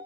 สว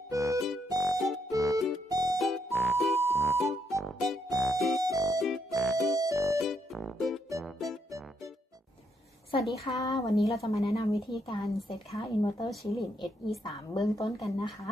ัสดีค่ะ วันนี้เราจะมาแนะนำวิธีการเซตค่า inverter ชิลิน SE3 เบื้องต้นกันนะคะ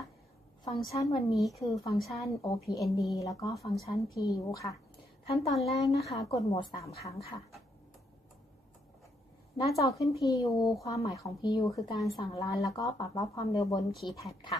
ฟังก์ชันวันนี้คือฟังก์ชัน OPND แล้วก็ฟังก์ชัน PU ค่ะ ขั้นตอนแรกนะคะ กดโหมด 3 ครั้งค่ะ หน้าจอขึ้น PU ความหมายของ PU คือการสั่งรันแล้วก็ปรับรอบความเร็วบนคีย์แพดค่ะ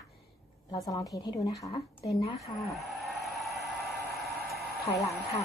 เราจะลองเทสให้ดูนะคะ เดินหน้าค่ะ ถอยหลังค่ะ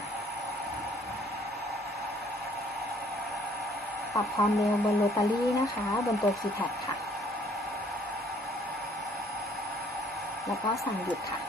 ปรับความเร็วบนโรตารี่นะคะ บนตัวคีย์แพดค่ะ แล้วก็สั่งหยุดค่ะ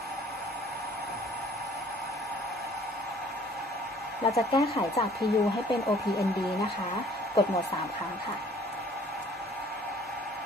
เราจะแก้ไขจาก PU ให้เป็น OPND นะคะ กดโหมด 3 ครั้งค่ะ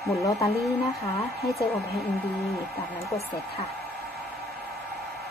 หมุนโรตารี่นะคะ ให้เจอ OPND จากนั้นกดเซตค่ะ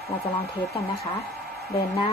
เราจะลองเทสกันนะคะ เดินหน้า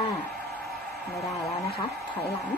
ไม่ได้แล้วนะคะ ถอยหลัง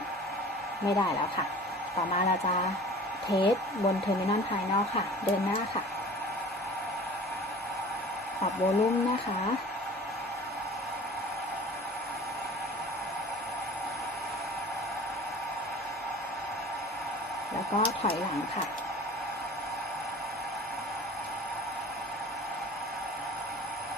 ไม่ได้แล้วค่ะ ต่อมาเราจะเทสบนเทอร์มินอลภายนอกค่ะ เดินหน้าค่ะ ปรับโวลูมนะคะ แล้วก็ถอยหลังค่ะ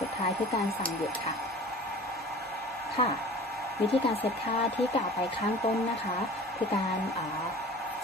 สุดท้ายคือการสั่งหยุดค่ะ ค่ะ วิธีการเซตค่าที่กล่าวไปข้างต้นนะคะ คือการ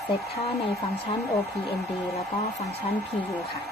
เซตค่าในฟังก์ชัน OPND แล้วก็ฟังก์ชัน PU ค่ะ